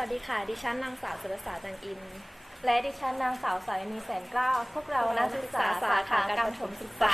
วัสดีค่ะ ดิฉันนางสาวสุรศาจังอิน และดิฉันนางสาวสายมีแสนกล้า พวกเรานักศึกษาสาขาการประถมศึกษา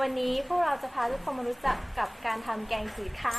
วันนี้พวกเราจะพาทุกคนมารู้จักกับการทำแกงจืดค่ะ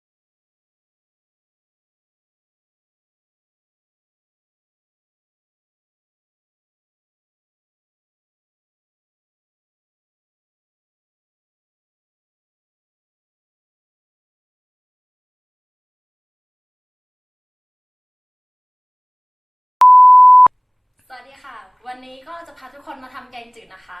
วันนี้ก็จะพาทุกคนมาทำแกงจืดนะคะ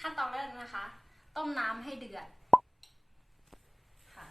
ขั้นตอนแรกนะคะ ต้มน้ำให้เดือดค่ะ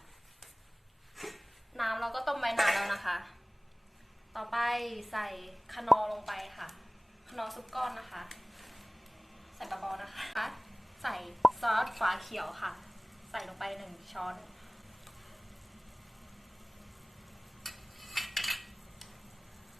น้ำเราก็ต้มไว้นานแล้วนะคะ ต่อไปใส่คนอลงไปค่ะ คนอซุปก้อนนะคะ ใส่เบาๆนะคะ ใส่ซอสฝาเขียวค่ะ ใส่ลงไปหนึ่งช้อน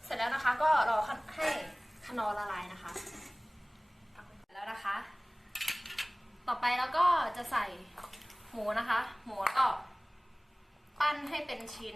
เสร็จแล้วนะคะก็รอให้ค นอลละลายนะคะแล้วนะคะ ต่อไปแล้วก็จะใส่หมูนะคะ หมูแล้วก็ปั้นให้เป็นชิ้น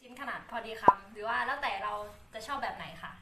ชิ้นขนาดพอดีคำหรือว่าแล้วแต่เราจะชอบแบบไหนค่ะ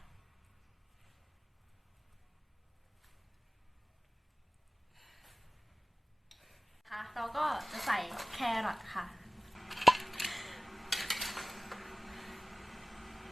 ค่ะเราก็จะใส่แครอทค่ะ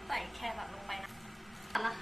ใส่แครอทลงไปนะแล้วค่ะ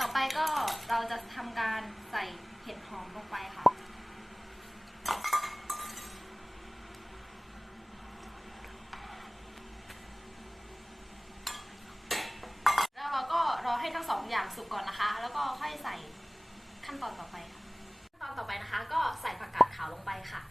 ต่อไปก็เรา จะทำการใส่เห็ดหอมลงไปค่ะ แล้วเราก็รอให้ทั้งสองอย่างสุกก่อนนะคะ แล้วก็ค่อยใส่ขั้นตอนต่อไปค่ะ ขั้นตอนต่อไปนะคะ ก็ใส่ผักกาดขาวลงไปค่ะ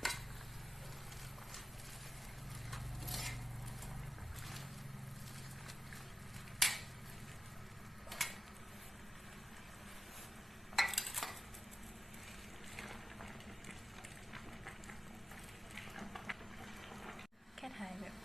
แค่ถ่ายแบบ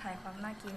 ถ่าย ความน่ากิน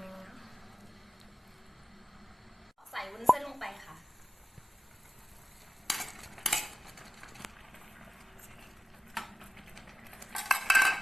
ใส่วุ้นเส้นลงไปค่ะ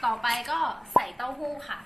ต่อไปก็ใส่เต้าหู้ค่ะ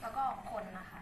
แล้วก็คนนะคะ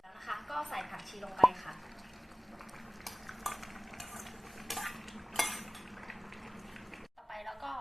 แล้วนะคะ ก็ใส่ผัก ชีลงไปค่ะ ต่อไปแล้วก็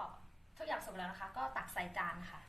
ทุกอย่างสุกแล้วนะคะ ก็ตักใส่จานค่ะ